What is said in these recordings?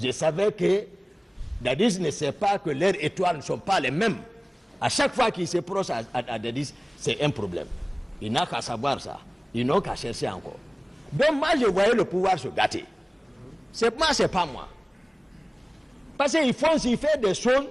Je savais que Dadis ne sait pas que leurs étoiles ne sont pas les mêmes. À chaque fois qu'il se proche à, à, à Dadis, c'est un problème. Il n'a qu'à savoir ça. Ils n'ont qu'à chercher encore. Donc moi, je voyais le pouvoir se gâter. C'est moi, c'est pas moi. Parce qu'ils font, ils font des choses,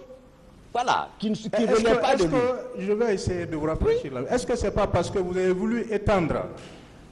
voilà, qui ne relèvent pas de lui. que- je vais essayer de vous rafraîchir là. Est-ce que c'est pas parce que vous avez voulu étendre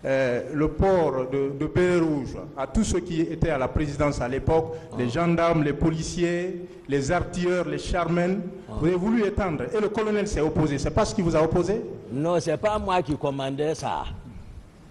euh, le port de, de béret rouge à tous ceux qui étaient à la présidence à l'époque, les gendarmes, les policiers, les artilleurs, les charmen, vous avez voulu étendre et le colonel s'est opposé. C'est pas ce qui vous a opposé? Non, c'est pas moi qui commandais ça.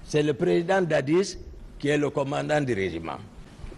C'est le président Dadis qui est le commandant du régiment.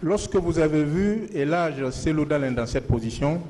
Lorsque vous avez vu Elage Seloudalen dans cette position,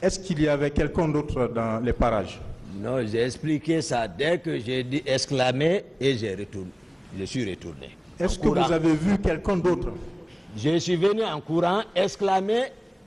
est-ce qu'il y avait quelqu'un d'autre dans les parages? Non, j'ai expliqué ça dès que j'ai dit exclamé et j'ai retourné. Je suis retourné. Est-ce que courant. vous avez vu quelqu'un d'autre? Je suis venu en courant, exclamé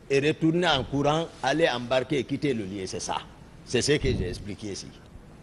et retourné en courant, aller embarquer et quitter le lieu, c'est ça. C'est ce que j'ai expliqué ici.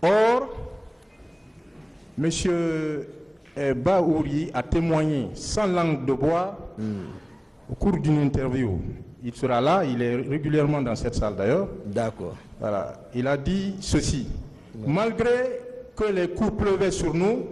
Or, M. Baouri a témoigné sans langue de bois au cours d'une interview. Il sera là, il est régulièrement dans cette salle d'ailleurs. D'accord. Voilà. Il a dit ceci. Malgré que les coups pleuvaient sur nous,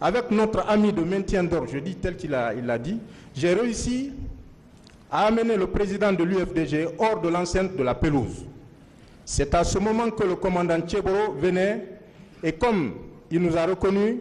avec notre ami de maintien d'ordre, je dis tel qu'il a, il l'a dit, j'ai réussi à amener le président de l'UFDG hors de l'enceinte de la pelouse. C'est à ce moment que le commandant Tcheboro venait et comme il nous a reconnus,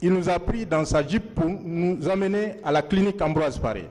il nous a pris dans sa jeep pour nous amener à la clinique Ambroise Paré.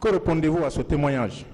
Que répondez-vous à ce témoignage?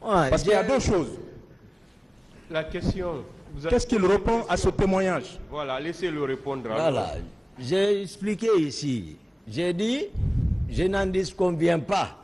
Ouais, Parce qu'il y a deux choses. La question. Avez- Qu'est-ce qu'il répond à ce témoignage Voilà, laissez-le répondre. Voilà, j'ai expliqué ici. J'ai dit, je n'en disconviens pas.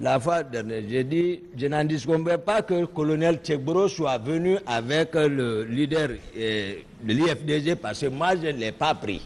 La fois dernière, j'ai dit, je n'en disconviens pas que le colonel Tchegbro soit venu avec le leader de l'IFDG parce que moi, je ne l'ai pas pris.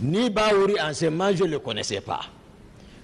Ni Baouri en ce moment, je ne le connaissais pas.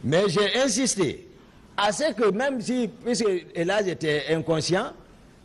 Mais j'ai insisté à ce que même si, puisque là j'étais inconscient,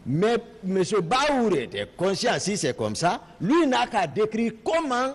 mais M. Baouri était conscient, si c'est comme ça, lui n'a qu'à décrire comment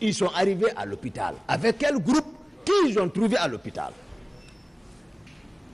ils sont arrivés à l'hôpital, avec quel groupe, qui ils ont trouvé à l'hôpital.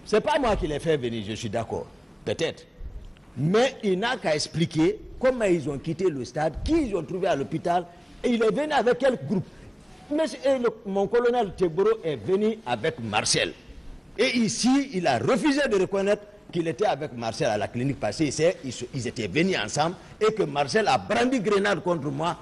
C'est pas moi qui l'ai fait venir, je suis d'accord, peut-être. Mais il n'a qu'à expliquer comment ils ont quitté le stade, qui ils ont trouvé à l'hôpital, et il est venu avec quel groupe. Mon colonel Teboro est venu avec Marcel. Et ici, il a refusé de reconnaître qu'il était avec Marcel à la clinique parce qu'ils étaient venus ensemble et que Marcel a brandi grenade contre moi.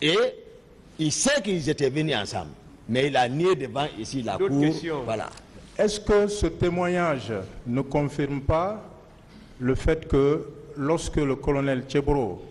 Et il sait qu'ils étaient venus ensemble. Mais il a nié devant ici la cour. questions Voilà. Est-ce que ce témoignage ne confirme pas le fait que lorsque le colonel Tchebro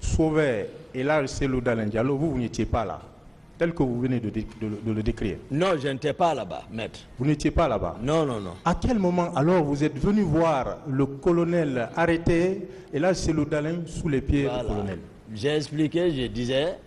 sauvait Elal Selou Diallo, vous, vous n'étiez pas là, tel que vous venez de, le- de le décrire Non, je n'étais pas là-bas, maître. Vous n'étiez pas là-bas. Non, non, non. À quel moment alors vous êtes venu voir le colonel arrêté Elal Selou Dalen sous les pieds Voilà. du colonel? J'ai expliqué, je disais,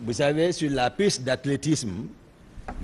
vous savez, sur la piste d'athlétisme,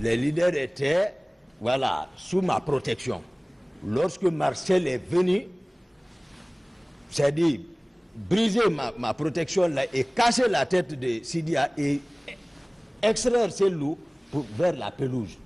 les leaders étaient, voilà, sous ma protection. Lorsque Marcel est venu, c'est-à-dire briser ma, ma protection là et casser la tête de Sidia et extraire ces loups vers la pelouse.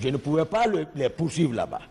Je ne pouvais pas le- les poursuivre là-bas.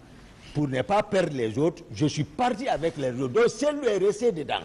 Pour ne pas perdre les autres, je suis parti avec les autres. Donc, celui est resté dedans.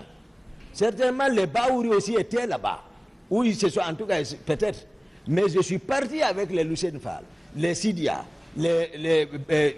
Certainement, les Baouri aussi étaient là-bas. Ou ils se sont, en tout cas, peut-être. Mais je suis parti avec les Lucien Fall, les Sidia, les, les euh,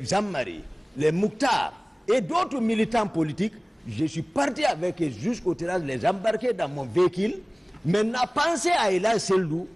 les Mouktar et d'autres militants politiques. Je suis parti avec eux jusqu'au terrain, les embarquer dans mon véhicule. Maintenant, pensez à Ela Seldou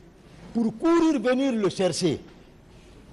pour courir venir le chercher.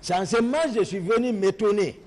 C'est en ce moment que je suis venu m'étonner.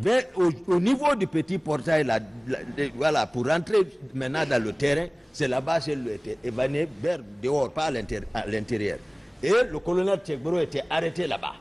Vers- Au, au niveau du petit portail, là, là, de- voilà, pour rentrer maintenant dans le terrain, c'est là-bas était évanoui vers dehors, pas à l'intér- à l'intérieur. Et le colonel Tchegbro était arrêté là-bas.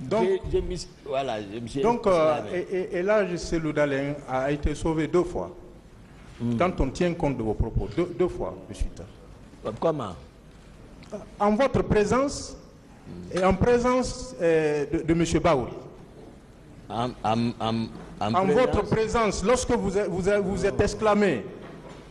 Donc- J'ai- j'ai mis- voilà, je me suis Donc, euh, et, et, là, Selou Dalen a été sauvé deux fois. Quand on tient compte de vos propos, deux, deux fois suite. Comment? En votre présence et en présence euh, de, de M. Baouri. En, en- en- en En présence- votre présence, lorsque vous êtes, vous êtes, vous êtes exclamé,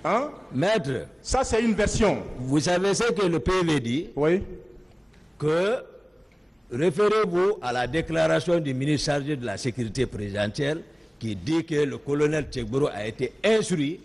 hein, Maître, ça c'est une version. vous savez ce que le PV dit? Oui. que référez-vous à la déclaration du ministre chargé de la sécurité présidentielle qui dit que le colonel Tchegboro a été instruit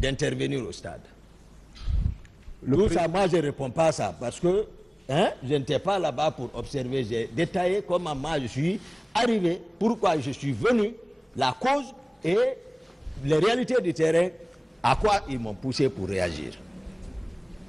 d'intervenir au stade? Tout ça, moi, je ne réponds pas à ça parce que hein, je n'étais pas là-bas pour observer. J'ai détaillé comment moi je suis arrivé, pourquoi je suis venu, la cause et les réalités du terrain, à quoi ils m'ont poussé pour réagir.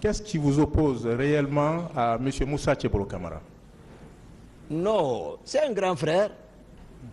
Qu'est-ce qui vous oppose réellement à M. Moussa Tchebolo Kamara Non, c'est un grand frère.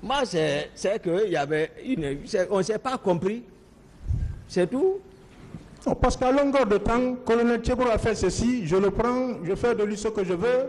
Moi, c'est qu'il y avait une. On ne s'est pas compris. C'est tout. Non, parce qu'à longueur de temps, colonel Tchebolo a fait ceci, je le prends, je fais de lui ce que je veux.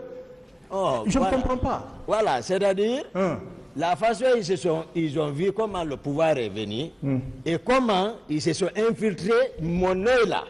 Oh, je voilà. ne comprends pas. Voilà, c'est-à-dire, Hein. la façon ils, se sont, ils ont vu comment le pouvoir est venu Hmm. et comment ils se sont infiltrés, mon œil là,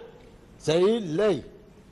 c'est l'œil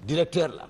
directeur là.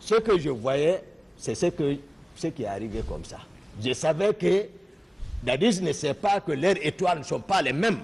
Ce que je voyais, c'est ce, que, ce qui est arrivé comme ça. Je savais que Dadis ne sait pas que leurs étoiles ne sont pas les mêmes.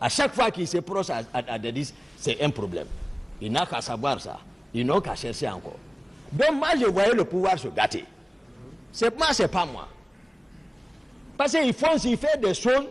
À chaque fois qu'il se proche à, à- à Dadis, c'est un problème. Il n'a qu'à savoir ça. Ils n'ont qu'à chercher encore. Donc moi, je voyais le pouvoir se gâter. C'est moi, c'est pas moi. Parce qu'ils font, s'ils font des choses,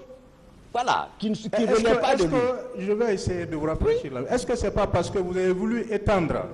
voilà, qui ne qui que, pas de lui. que- je vais essayer de vous rafraîchir là. Est-ce que c'est pas parce que vous avez voulu étendre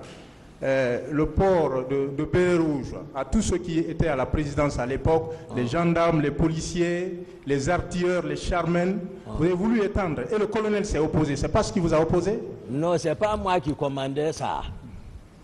euh, le port de, de béret rouge à tous ceux qui étaient à la présidence à l'époque, les gendarmes, les policiers, les artilleurs, les charmen, vous avez voulu étendre et le colonel s'est opposé. C'est pas ce qui vous a opposé? Non, c'est pas moi qui commandais ça.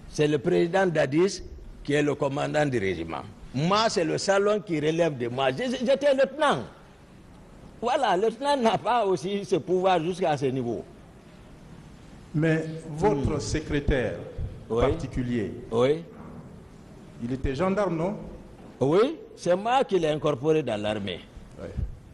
C'est le président Dadis qui est le commandant du régiment. Moi, c'est le salon qui relève de moi. J'étais lieutenant. Voilà, le lieutenant n'a pas aussi ce pouvoir jusqu'à ce niveau. Mais votre secrétaire Oui. particulier, Oui. il était gendarme, non? Oui, c'est moi qui l'ai incorporé dans l'armée.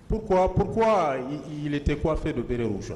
Pourquoi, pourquoi il, il était coiffé de béret rouge?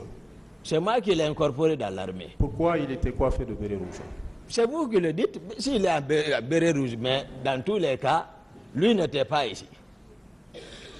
C'est moi qui l'ai incorporé dans l'armée. Pourquoi il était coiffé de béret rouge? C'est vous qui le dites. S'il est à bé- à béret rouge, mais dans tous les cas, lui n'était pas ici.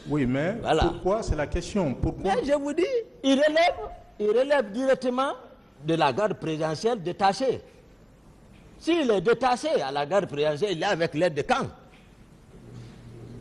Oui, mais Voilà. pourquoi? C'est la question. Pourquoi? Mais je vous dis, il relève, il relève directement de la garde présidentielle détachée. S'il est détaché à la garde présidentielle, il est avec l'aide de camp.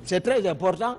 C'est très important.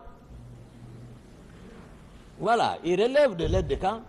Voilà, il relève de l'aide de camp.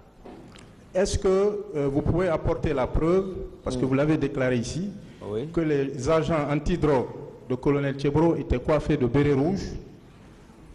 Est-ce que euh, vous pouvez apporter la preuve, parce que vous l'avez déclaré ici, Oui. que les agents antidrogue de colonel Tchebro étaient coiffés de béret rouge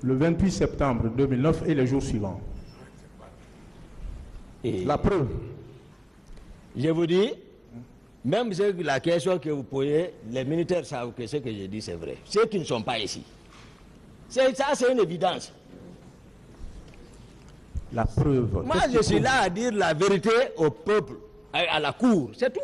le 28 septembre 2009 et les jours suivants Et La preuve. je vous dis, même la question que vous posez, les militaires savent que ce que je dis c'est vrai. Ceux qui ne sont pas ici. Ça, c'est une évidence. La preuve. Moi, je suis là à dire la vérité au peuple, à, à la cour, c'est tout.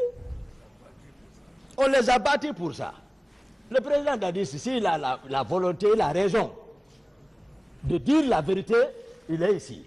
On les a battus pour ça. Le président a dit, s'il a la, la volonté, la raison de dire la vérité, il est ici.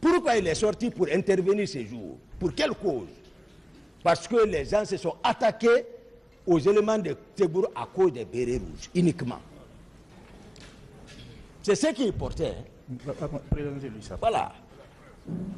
Pourquoi il est sorti pour intervenir ces jours? Pour quelle cause? Parce que les gens se sont attaqués aux éléments de Tebour à cause des bérets rouges, uniquement. C'est ce qui porté. hein. Voilà.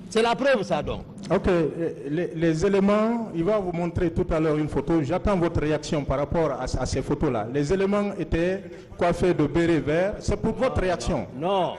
C'est la preuve, ça donc. Ok, euh, les, les éléments, il va vous montrer tout à l'heure une photo. J'attends votre réaction par rapport à, à ces photos-là. Les éléments étaient coiffés de béret vert. C'est pour votre réaction. Non.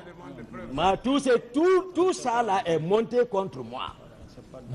Ma- tout, c'est- tout, tout ça là est monté contre moi.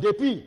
Depuis.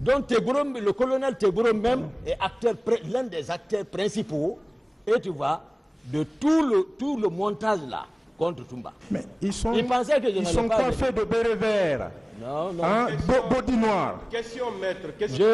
Donc Tegoro, le colonel Tegoro même est acteur l'un des acteurs principaux, et tu vois, de tout le, tout le montage là contre Tumba. Mais ils sont, Ils que je ils n'allais sont pas coiffés de béret vert. Non, non. Hein, bo- body noir. Question, maître. Question.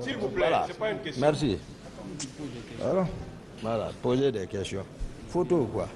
S'il vous plaît, Voilà. c'est pas une question. Merci. Voilà. Voilà, posez des questions. Photo ou quoi?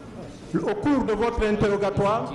Au cours de votre interrogatoire,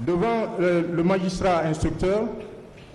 devant euh, le magistrat instructeur,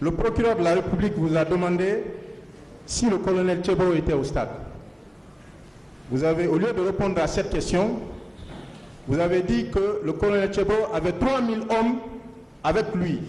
le procureur de la République vous a demandé si le colonel Tchebo était au stade. Vous avez, au lieu de répondre à cette question, vous avez dit que le colonel Tchebo avait 3000 hommes avec lui.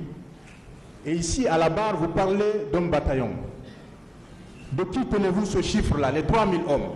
Et ici, à la barre, vous parlez d'un bataillon. De qui tenez-vous ce chiffre-là, les 3000 hommes?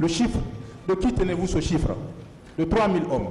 Le chiffre, de qui tenez-vous ce chiffre? De 3000 hommes.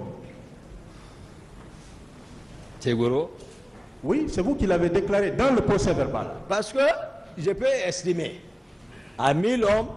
Tegoro Oui, c'est vous qui l'avez déclaré dans le procès verbal. Parce que je peux estimer à 1000 hommes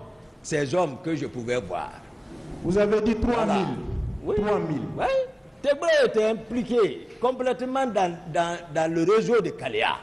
ces hommes que je pouvais voir. Vous avez dit 3 000. Voilà. Oui. 3 000. Oui. Tegbro était impliqué complètement dans, dans, dans le réseau de Kalea.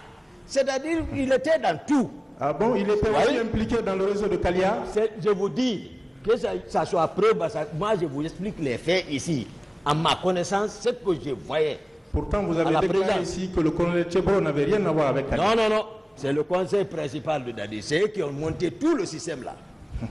C'est-à-dire qu'il était dans tout. Ah bon, il était aussi Oui. impliqué dans le réseau de Kalia C'est- Je vous dis que ça, ça soit preuve, ça- moi je vous explique les faits ici. En ma connaissance, ce que je voyais. Pourtant, vous avez la déclaré ici que le colonel Tchebro n'avait rien à voir avec Kalia. Non, non, non. C'est le conseil principal de Dadi. C'est eux qui ont monté tout le système là.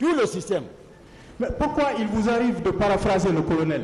tout le système. Mais pourquoi il vous arrive de paraphraser le colonel?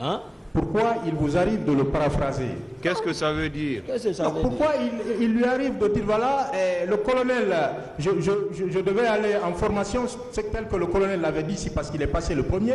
Hein? Pourquoi il vous arrive de le paraphraser? Qu'est-ce que ça veut dire? Qu'est-ce que ça veut dire? Pourquoi il, il lui arrive de dire voilà, eh, le colonel, je, je- je- je devais aller en formation, c'est tel que le colonel l'avait dit ici parce qu'il est passé le premier.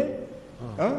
Hein?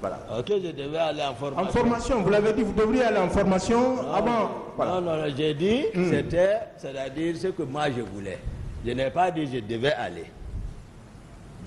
Voilà. Ok, je devais aller en formation. En formation, vous l'avez dit, vous devriez aller en formation avant. Voilà. Non, non, non, j'ai dit, c'était, c'est-à-dire ce que moi je voulais. Je n'ai pas dit je devais aller.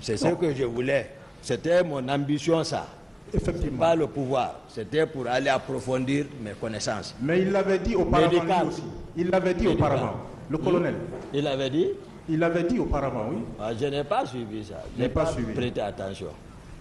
C'est ce que je voulais. C'était mon ambition, ça. Effectivement. Pas le pouvoir. C'était pour aller approfondir mes connaissances. Mais il l'avait dit auparavant Médical. lui aussi. Il l'avait dit Médical. auparavant. Le colonel. Il avait dit Il l'avait dit auparavant, oui. Ah, Je n'ai pas suivi ça. Je N'ai n'ai pas pas, suivi. prêté attention.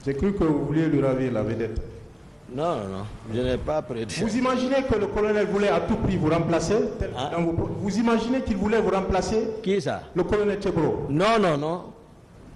J'ai cru que vous vouliez lui ravir la vedette. Non, non, non. Je n'ai pas prêté. Vous imaginez que le colonel voulait à tout prix vous remplacer tel- Hein? dans vos pro- Vous imaginez qu'il voulait vous remplacer Qui ça? Le colonel Tchebro, Non, non, non.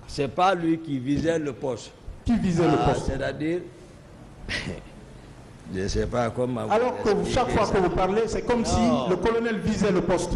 C'est pas lui qui visait le poste. qui visait le Ah, poste? C'est-à-dire, je ne sais pas comment. vous Alors que vous- chaque fois ça. que vous parlez, c'est comme si le colonel visait le poste.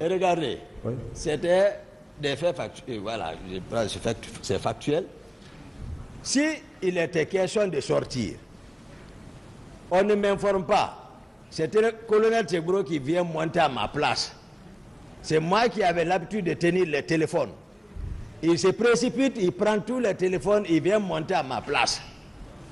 Et regardez, Oui. c'était des faits factuels. Voilà, c'est factu- c'est factuel. Si il était question de sortir, on ne m'informe pas. C'était le colonel Tebro qui vient monter à ma place. C'est moi qui avais l'habitude de tenir le téléphone. Il se précipite, il prend tous les téléphones, il vient monter à ma place.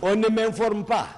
On ne m'informe pas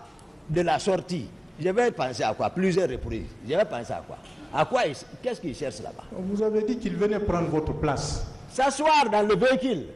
de la sortie. Je vais penser à quoi? Plusieurs reprises. Je vais penser à quoi? À quoi Qu'est-ce qu'il cherche là-bas? Vous avez dit qu'il venait prendre votre place. S'asseoir dans le véhicule.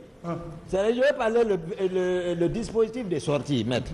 Vais parler le, le- le dispositif de sortie, maître.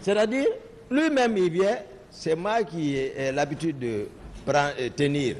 C'est-à-dire, lui-même, il vient, c'est moi qui ai l'habitude de tenir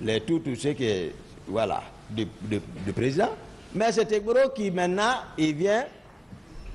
les tout, tout ce qui est, voilà, du, du- du président. Mais c'est gros qui maintenant, il vient,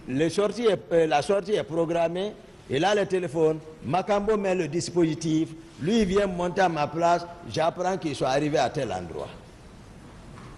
euh, la sortie est programmée, il a le téléphone, Macambo met le dispositif, lui il vient monter à ma place, j'apprends qu'il soit arrivé à tel endroit.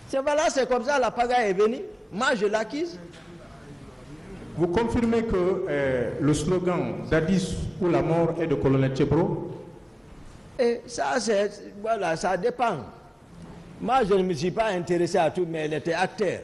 C'est voilà, c'est comme ça la pagaille est venue. Moi, je l'acquise. Vous confirmez que euh, le slogan Dadis ou la mort est de colonel Tchebro Et ça, c'est, voilà, ça dépend. Moi, je ne me suis pas intéressé à tout, mais il était acteur.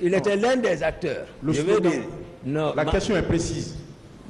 Il était l'un des acteurs. Le je veux slogan. dire. Non, La ma- question est précise.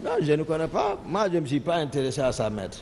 non, je ne connais pas. Moi, je ne me suis pas intéressé à ça, maître.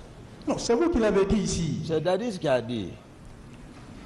Non, c'est vous qui l'avez dit ici. C'est Dadis qui a dit.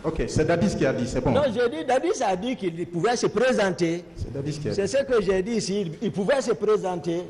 Ok, c'est Dadis qui a dit, c'est bon. Non, j'ai dit, Dadis a dit qu'il pouvait se présenter. C'est Dadis qui a dit. C'est ce que j'ai dit ici. Il- Il pouvait se présenter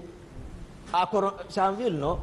à Chanville, non?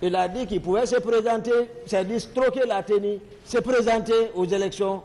Il a dit qu'il pouvait se présenter, c'est-à-dire troquer la tenue, se présenter aux élections.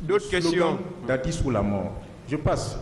D'autres questions? Dadis ou la mort. Je passe.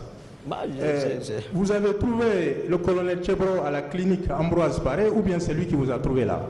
Je- Euh, vous avez trouvé le colonel Tchebro à la clinique Ambroise Paré ou bien c'est lui qui vous a trouvé là?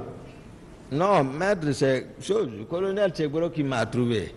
Non, maître, c'est chose, le colonel Tchegoro qui m'a trouvé.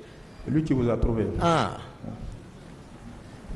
Lui qui vous a trouvé. Ah,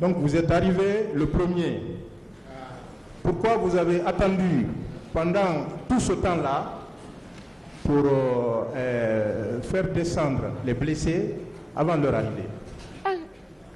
Donc vous êtes arrivé le premier. Pourquoi vous avez attendu pendant tout ce temps-là pour euh, euh, faire descendre les blessés avant leur arrivée?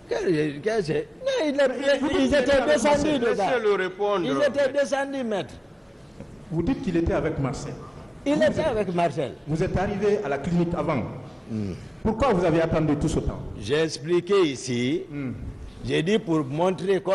Quel- quel c'est- Mais il est- il- ils étaient descendus répondre. Ils étaient descendus, maître. Vous dites qu'il était avec Marcel. Il était avec Marcel. Vous êtes arrivé à la clinique avant. Pourquoi vous avez attendu tout ce temps J'ai expliqué ici, j'ai dit pour montrer, que-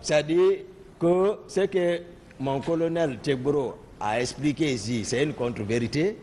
c'est-à-dire que ce que mon colonel Tchegoro a expliqué ici, c'est une contre-vérité.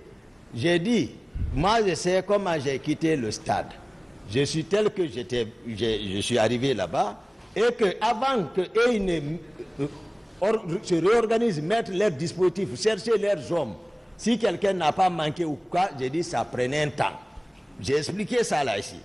J'ai dit, moi je sais comment j'ai quitté le stade. Je suis tel que j'étais, je suis arrivé là-bas et que avant que eux, ils ne euh, or- se réorganisent, mettre leurs dispositifs, chercher leurs hommes, si quelqu'un n'a pas manqué ou quoi, j'ai dit ça prenait un temps. J'ai expliqué ça là ici.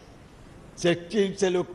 C'est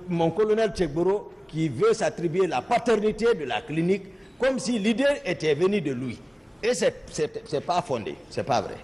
mon colonel Tchegboro qui veut s'attribuer la paternité de la clinique comme si l'idée était venue de lui. Et c'est c'est- c'est pas fondé, c'est pas vrai.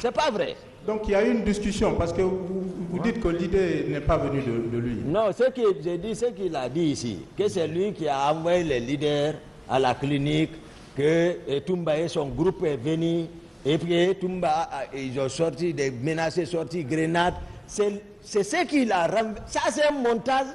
C'est pas vrai. Donc il y a eu une discussion parce que vous, vous dites que l'idée n'est pas venue de, de lui. Non, ce que j'ai dit, ce qu'il a dit ici, que c'est lui qui a envoyé les leaders à la clinique, que Toumba et son groupe est venu, et puis Toumba, a- ils ont sorti des menacés, sorti grenades. C'est ce qu'il a renv- Ça, c'est un montage.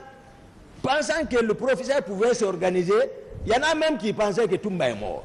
Pensant que le professeur pouvait s'organiser, il y en a même qui pensaient que Toumba est mort,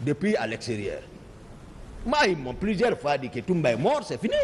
depuis à l'extérieur. Moi, ils m'ont plusieurs fois dit que Toumba est mort, c'est fini.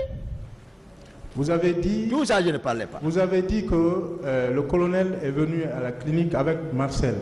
Vous avez dit, Tout ça, je ne parlais pas. vous avez dit que euh, le colonel est venu à la clinique avec Marcel.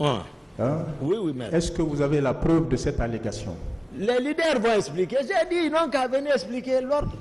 Hein. hein? Oui, oui, mais. Est-ce que vous avez la preuve de cette allégation? Les leaders vont expliquer. J'ai dit, ils n'ont qu'à venir expliquer l'ordre.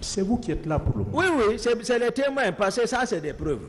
C'est vous qui êtes là pour le moment. Oui, oui, c'est les témoins, parce que ça, c'est des preuves.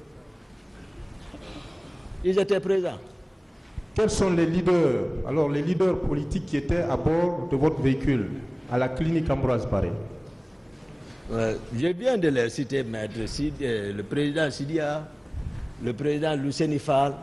Ils étaient présents. Quels sont les leaders, alors les leaders politiques qui étaient à bord de votre véhicule à la clinique Ambroise Paré? Euh, je viens de les citer, maître. Sid- euh, le président Sidia, le président Lucenifal,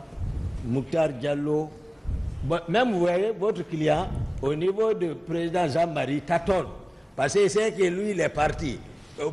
Mouktar Diallo. Bon, même, vous voyez, votre client, au niveau du président Jean-Marie, tâtonne. Parce qu'il sait que lui, il est parti.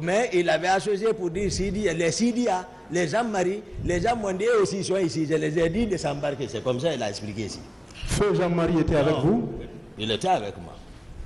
Mais il avait associé pour dire Sidi, les Sidia, les Jean-Marie, les gens mondiaux aussi sont ici. Je les ai dit de s'embarquer. C'est comme ça qu'il a expliqué ici. Feu Jean-Marie était avec vous? Il était avec moi.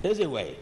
Et c'est vrai.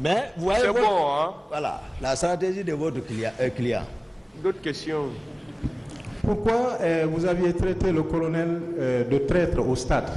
Mais vous voyez, C'est votre- bon, hein? Voilà, la stratégie de votre client. euh, client. D'autres questions? Pourquoi euh, vous aviez traité le colonel euh, de traître au stade?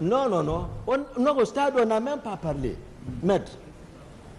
Non, non, non. On- non, au stade, on n'a même pas parlé. Maître.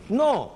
Non.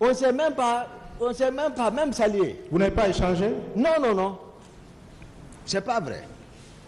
On ne s'est même pas, on s'est même pas même salué. Vous n'avez pas échangé? Non, non, non. C'est pas vrai.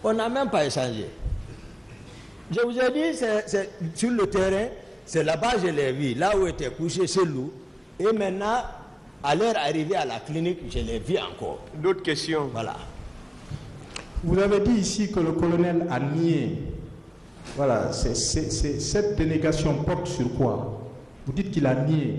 On n'a même pas échangé. Je vous ai dit, c'est c'est sur le terrain, c'est là-bas que je l'ai vu, là où était couché ce loup. Et maintenant, à leur arrivée à la clinique, je l'ai vu encore. D'autres questions Voilà. Vous avez dit ici que le colonel a nié. Voilà, cette dénégation porte sur quoi? Vous dites qu'il a nié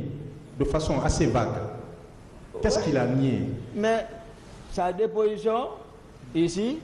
de façon assez vague. Qu'est-ce qu'il a nié? Mais sa déposition ici,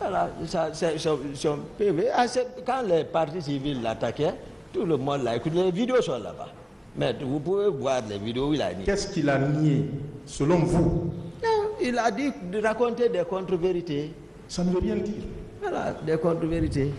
voilà, ça- son, son PV. Ah, quand les partis civils l'attaquaient, tout le monde l'a écouté. Les vidéos sont là-bas. Mais vous pouvez voir les vidéos où il a dit. Qu'est-ce qu'il a nié Selon vous, Non, il a dit de raconter des contre-vérités. ça ne veut rien dire. Voilà, des contre-vérités.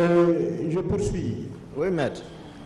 Euh, je poursuis. Oui, maître.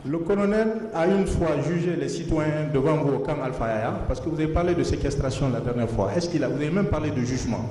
Le colonel a une fois jugé les citoyens devant vous au camp Alpha Yaya, parce que vous avez parlé de séquestration la dernière fois. Est-ce qu'il a, vous avez même parlé de jugement?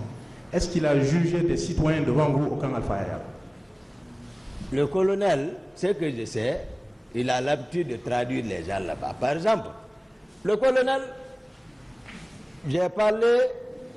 Est-ce qu'il a jugé des citoyens devant vous au camp Alpha Yaya? Le colonel, ce que je sais, il a l'habitude de traduire les gens là-bas. Par exemple, le colonel, j'ai parlé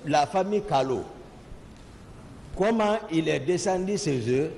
de la famille Calo. Comment il est descendu chez eux,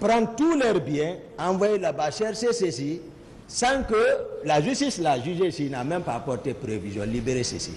prendre tous leurs biens, envoyer là-bas, chercher ceci, sans que la justice l'a jugé s'il n'a même pas apporté prévision, libérer ceci.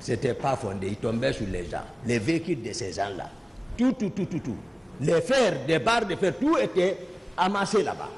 C'était pas fondé, il tombait sur les gens, les véhicules de ces gens-là. Tout, tout, tout, tout, tout. Les fers, des barres de fer, tout était amassé là-bas.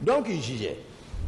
Donc il jugeait.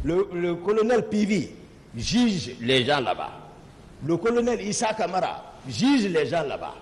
Le, le colonel Pivi juge les gens là-bas. Le colonel Issa Kamara juge les gens là-bas.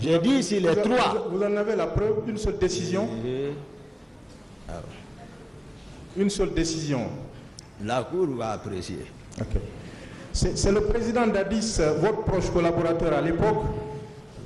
J'ai dit si les vous, trois. vous- vous en avez la preuve, une seule décision Une seule décision. La Cour va apprécier. C'est le président d'Addis, euh, votre proche collaborateur à l'époque,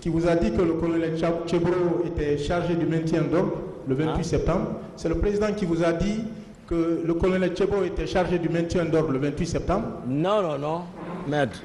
qui vous a dit que le colonel Chebro était chargé du maintien d'ordre le 28 Hein? septembre. C'est le président qui vous a dit que le colonel Chebro était chargé du maintien d'ordre le 28 septembre. Non, non, non. Maître,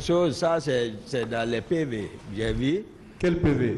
chose, ça c'est dans les PV. J'ai vu Quel PV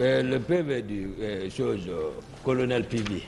euh, le PV du euh, chose, euh, colonel Pivi.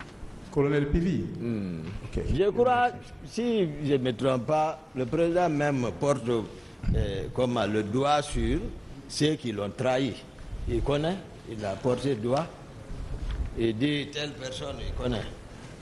Colonel Pivi. Hmm. Je crois, si je ne me trompe pas, le président même porte comment, le doigt sur ceux qui l'ont trahi. Il connaît, il a porté le doigt. Il dit telle personne, il connaît.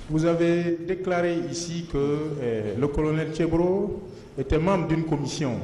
Vous avez déclaré ici que le colonel Chebro était membre d'une commission.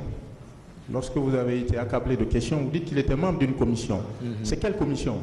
Lorsque vous avez été accablé de questions, vous dites qu'il était membre d'une commission. C'est quelle commission?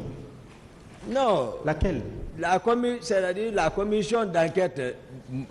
Non, Laquelle? La c'est-à-dire la commission d'enquête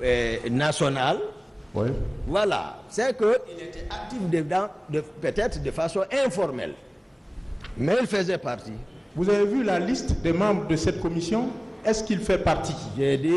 euh, nationale, Oui. voilà, c'est qu'il était actif dedans, de- peut-être de façon informelle. Mais il faisait partie. Vous avez vu la liste des membres de cette commission? Est-ce qu'il fait partie? J'ai dit,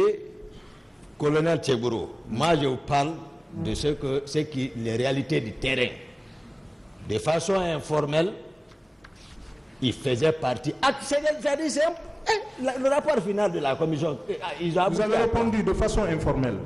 colonel Tchegouro, moi je vous parle de ce que, ce qui, les réalités du terrain. De façon informelle, il faisait partie. Ah, c'est- la- le rapport final de la commission, ils ont Vous avez répondu de façon informelle.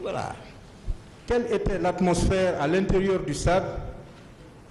Voilà. Quelle était l'atmosphère à l'intérieur du stade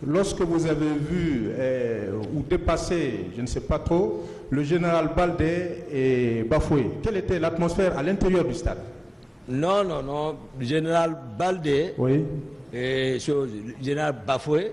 lorsque vous avez vu euh, ou dépassé, je ne sais pas trop, le général Baldé et Bafoué? Quelle était l'atmosphère à l'intérieur du stade? Non, non, non. Général Baldé Oui. et général Bafoué,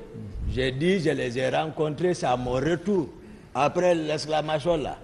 j'ai dit, je les ai rencontrés, c'est à mon retour, après l'exclamation là.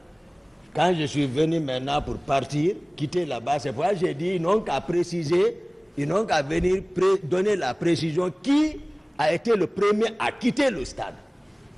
Quand je suis venu maintenant pour partir, quitter là-bas, c'est pourquoi j'ai dit, ils n'ont qu'à préciser, ils n'ont qu'à venir pré- donner la précision qui a été le premier à quitter le stade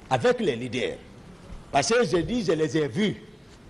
avec les leaders. Parce que j'ai dit, je les ai vus,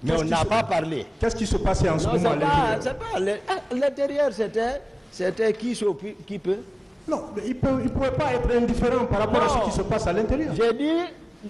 mais on n'a se- pas parlé. Qu'est-ce qui se passait en ce Non, moment à l'intérieur l'intérieur, c'était, qui, qui peut? Non, mais il ne pouvait pas être indifférent par rapport à ce qui se passe à l'intérieur. J'ai dit,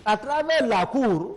à travers la cour,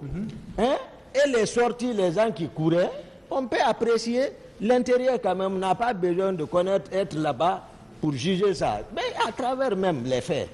hein, et les sorties, les gens qui couraient, on peut apprécier l'intérieur quand même. On n'a pas besoin de connaître, être là-bas pour juger ça. Mais à travers même les faits,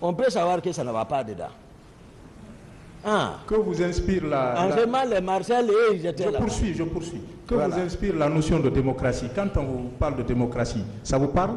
on peut savoir que ça ne va pas dedans. Ah. Que vous inspire la... En la- les Marcel, eux, ils étaient Je là. poursuis, je poursuis. Que Voilà. vous inspire la notion de démocratie Quand on vous parle de démocratie, ça vous parle?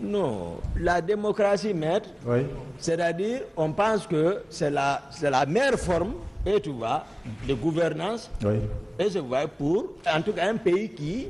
Non, la démocratie, maître, Oui. c'est-à-dire, on pense que c'est la, la meilleure forme, et tu vois, de gouvernance Oui. Et je vois pour, en tout cas, un pays qui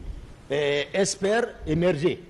euh, espère émerger.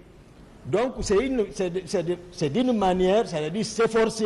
Donc, c'est d'une manière, c'est-à-dire s'efforcer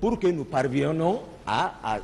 pour que nous parviennons à, à,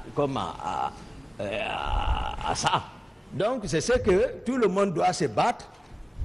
euh, à- à ça. Donc, c'est ce que tout le monde doit se battre.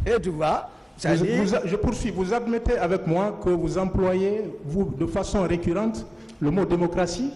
Et tu vois, Vous- vous- je poursuis. Vous admettez avec moi que vous employez, vous, de façon récurrente, le mot démocratie?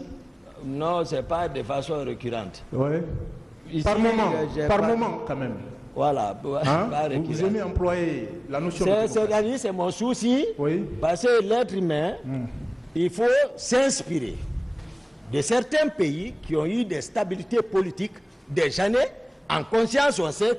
Non, c'est pas de façon récurrente. Oui. Par moment, par pas- moment quand même. Voilà, Hein? vous, vous aimez employer la notion de C'est- démocratie C'est-à-dire, c'est mon souci. Oui. Parce que l'être humain, il faut s'inspirer de certains pays qui ont eu des stabilités politiques des années. En conscience, on sait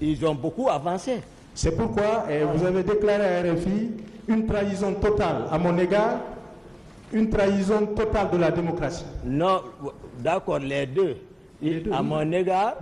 qu'ils ont beaucoup avancé. C'est pourquoi eh, vous avez déclaré à RFI une trahison totale à mon égard, une trahison totale de la démocratie. Non, d'accord, les deux. Les deux, à oui. mon égard,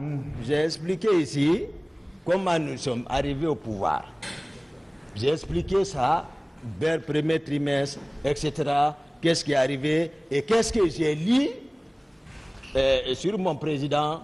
j'ai expliqué ici comment nous sommes arrivés au pouvoir. J'ai expliqué ça vers le premier trimestre, etc. Qu'est-ce qui est arrivé et qu'est-ce que j'ai lu euh, sur mon président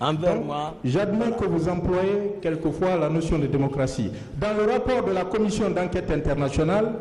envers Donc, moi? J'admets que vous employez quelquefois la notion de démocratie. Dans le rapport de la commission d'enquête internationale,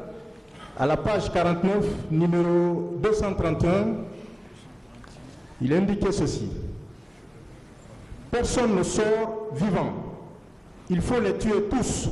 à la page 49, numéro 231, il indiquait ceci. Personne ne sort vivant. Il faut les tuer tous.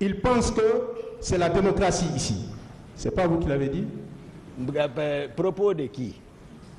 Ils pensent que c'est la démocratie ici. C'est pas vous qui l'avez dit? Euh, Propos de qui?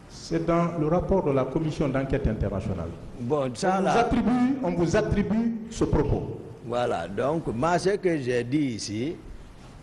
C'est dans le rapport de la commission d'enquête internationale. Bon, ça On vous, attribue, on vous attribue ce propos. Voilà, donc moi ce que j'ai dit ici,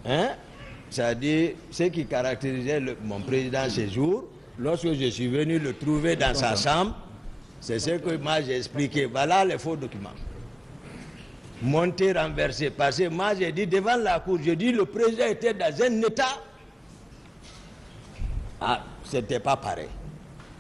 hein, c'est-à-dire ce qui caractérisait le- mon président ce jour, lorsque je suis venu le trouver dans sa chambre, c'est ce que moi j'ai expliqué. Voilà les faux documents. Monté, renversé, passé. Moi j'ai dit devant la cour, je dis le président était dans un état. Ah, c'était pas pareil.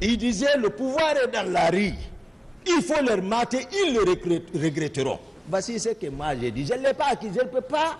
Il disait le pouvoir est dans la rue. Il faut leur mater, ils le regret- regretteront. Voici ce que moi j'ai dit. Je ne l'ai pas acquis, je ne peux pas.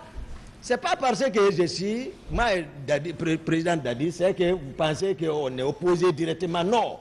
C'est pas parce que je suis, moi, Dadi- pré- président Dadi, c'est que vous pensez qu'on est opposé directement. Non.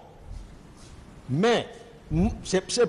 Mais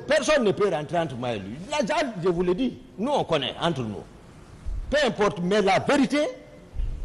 personne ne peut rentrer entre moi et lui. Là, je vous le dis, nous on connaît entre nous. Peu importe, mais la vérité,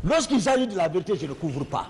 lorsqu'il s'agit de la vérité, je ne couvre pas.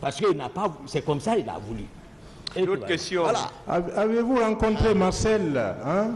Parce qu'il n'a pas, c'est comme ça il a voulu. Et D'autres voilà. questions Voilà. Avez- Avez-vous rencontré Marcel hein,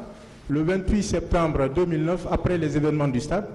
le 28 septembre 2009 après les événements du stade?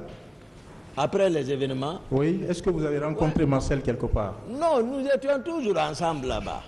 Après les événements, Oui. Est-ce que vous avez rencontré Marcel quelque part? Non, nous étions toujours ensemble là-bas.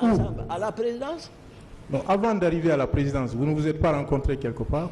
Ensemble, à la présidence Avant d'arriver à la présidence, vous ne vous êtes pas rencontré quelque part?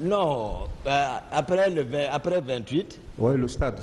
Non, euh, après, le, vingt- après 28, Oui, le stade.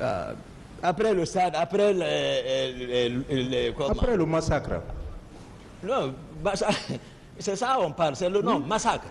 euh, après le stade, après le, Après le massacre. Non, c'est ça on parle, c'est le nom, massacre.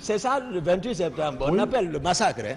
c'est ça le 28 septembre. On Oui. appelle le massacre. hein.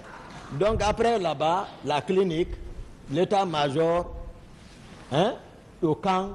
Donc après là-bas, la clinique, l'état-major, hein, au camp,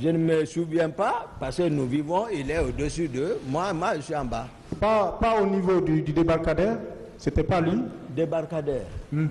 je ne me souviens pas, parce que nous vivons, il est au-dessus d'eux. Moi, moi, je suis en bas. Pas, pas au niveau du, du débarcadère, c'était pas lui? Débarcadère. Hmm.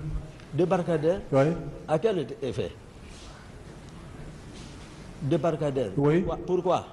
Débarcadère? Ouais. À quel effet? Débarcadère. Oui. Pourquoi, pourquoi?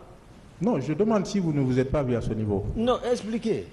Non, je demande si vous ne vous êtes pas vu à ce niveau. Non, expliquez.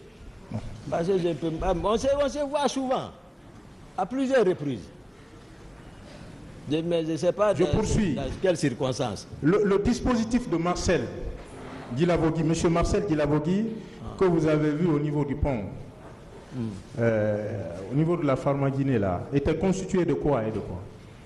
Parce que je peux on, se, on se voit souvent, à plusieurs reprises. Je- mais je ne sais pas Je dans, poursuis. dans quelles circonstances. Le, le dispositif de Marcel Guilavogui, monsieur Marcel Guilavogui, que vous avez vu au niveau du pont, euh, au niveau de la pharmaguinée là, était constitué de quoi et de quoi?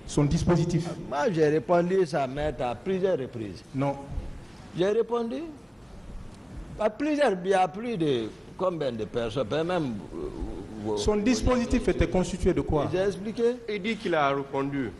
Son dispositif? Moi, j'ai répondu ça maître à plusieurs reprises. Non. J'ai répondu à plusieurs, il y a plus de combien de personnes, peut même. euh, Son dispositif était constitué de quoi? J'ai expliqué. Il dit qu'il a répondu.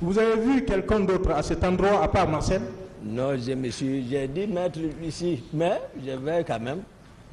Vous avez vu quelqu'un d'autre à cet endroit à part Marcel? Non, je me suis, j'ai dit mettre ici, mais je vais quand même.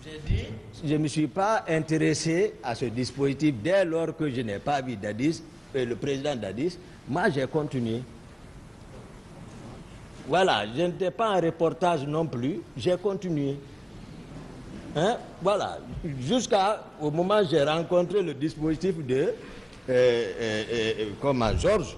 J'ai dit, je ne me suis pas intéressé à ce dispositif dès lors que je n'ai pas vu Dadis, euh, le président Dadis. Moi, j'ai continué. Voilà, je n'étais pas en reportage non plus, j'ai continué. Hein? Voilà, jusqu'au moment où j'ai rencontré le dispositif de euh, euh, euh, comment, Georges.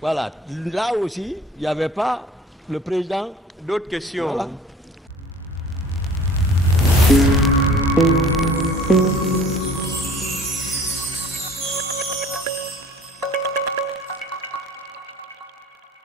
Voilà, là aussi, il n'y avait pas le président. D'autres questions Voilà.